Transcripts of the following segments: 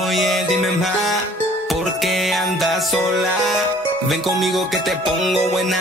Oye, dime más, ¿por qué andas sola? Ven conmigo que te pongo buena.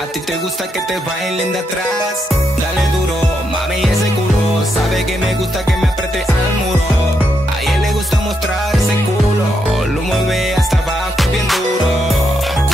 A ti te gusta que te bailen de atrás. Dale duro, mami, ese culo. Sabe que me gusta que me apriete al muro. A él le gusta mostrar ese culo. Lo mueve hasta abajo bien duro.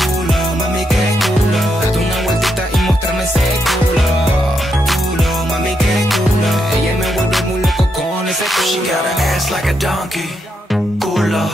Culo, mami, qué culo. Date una vueltita y mostrarme ese culo. Culo, mami, qué culo. Ella me vuelve muy loco con ese She culo. got an ass like a donkey. Culo.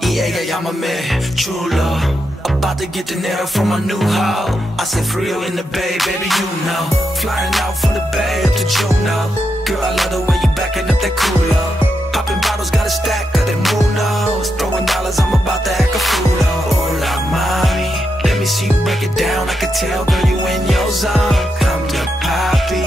Y ella llámame chulo. About to get the dinero from my new hoe. I said frio in the bay, baby, you know. Flying out from the bay up to Juno. Girl, I love the way you backing up that cooler. Popping bottles, got a stack of them moonos. Throwing dollars, I'm about to act a fool. Hola, mommy. Let me see you break it down. I can tell, girl, you in your zone. Come to Poppy.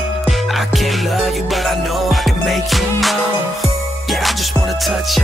I can't love you, but I know I can make you know. Yeah, I just wanna touch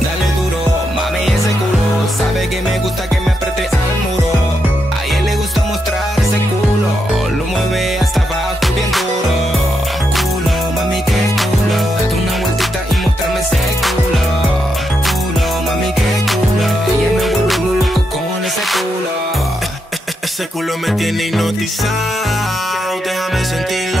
Ese culo me tiene hipnotizado, déjame sentirlo.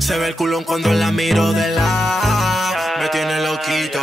Se ve el culón cuando la miro de lado, me tiene loquito.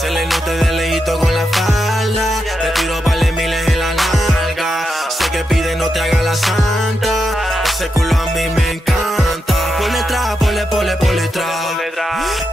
Se le nota de lejito con la falda, le tiro par miles en la nalga. Sé que pide no te haga la santa, ese culo a mí me encanta. Ponle tra, ponle, ponle, ponle tra.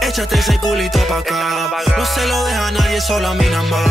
Échate ese culito pa' acá. No se lo deja a nadie, solo a mí nada.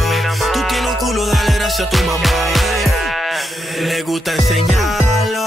Tú tienes un culo, dale gracias a tu mamá. Le gusta enseñarlo,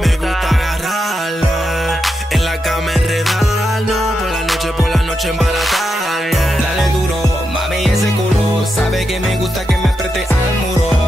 me gusta agarrarlo. En la cama enredarlo, por la noche, por la noche embaratarlo. Dale duro, mami, ese culo. Sabe que me gusta que me apriete al muro.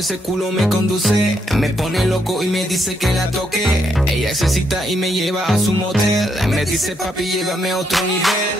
Ese culo me conduce. Me pone loco y me dice que la toque. Ella se cita y me lleva a su motel. Me dice, papi, llévame a otro nivel.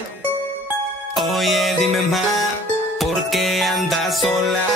Oye, dime más, ¿por qué andas sola?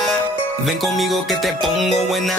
Ven conmigo que te pongo buena.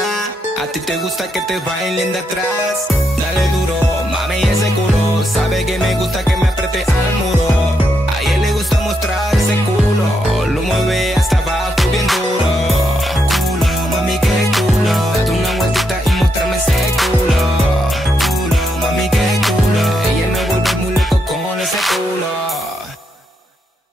A ti te gusta que te bailen de atrás. Dale duro, mami, ese culo. Sabe que me gusta que me apriete al muro.